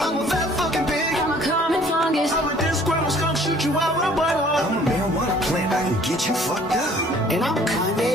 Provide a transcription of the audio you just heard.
I'm a fat fucking pig. I'm a common fungus. I'm a disgruntled skunk, shoot you out with a butt. I'm a marijuana plant, I can get you fucked up. And I'm Kanye